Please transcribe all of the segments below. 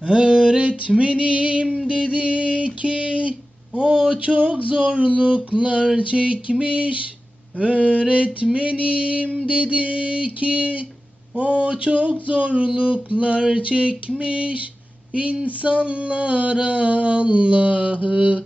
Öğretmenim dedi ki o çok zorluklar çekmiş. Öğretmenim dedi ki o çok zorluklar çekmiş. İnsanlara Allah'ı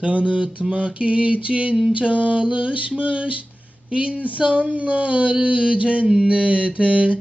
tanıtmak için çalışmış. İnsanları cennete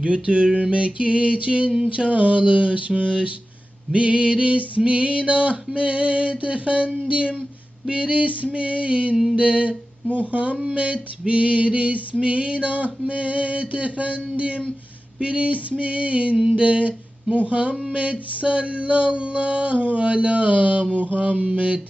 götürmek için çalışmış. Bir ismin Ahmet efendim, bir isminde Muhammed, bir ismin Ahmet efendim, bir isminde Muhammed sallallahu ala Muhammed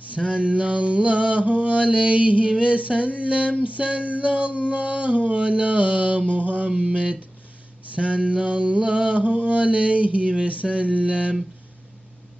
sallallahu aleyhi ve sellem sallallahu ala Muhammed sallallahu aleyhi ve sellem.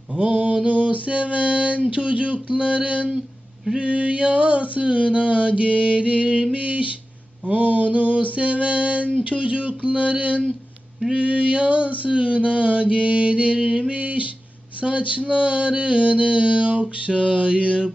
Onu seven çocukların rüyasına gelirmiş. Onu seven çocukların rüyasına gelirmiş. Saçlarını okşayıp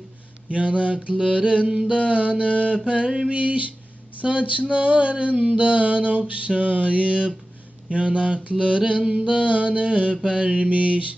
yanaklarından öpermiş. Saçlarından okşayıp yanaklarından öpermiş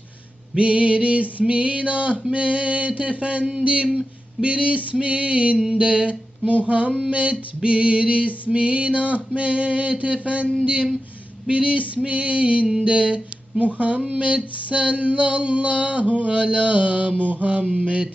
bir ismin Ahmet efendim bir isminde Muhammed bir ismin Ahmet efendim bir isminde Muhammed sallallahu ala Muhammed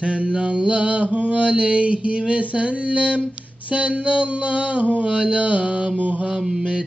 sallallahu aleyhi ve sellem sallallahu ala Muhammed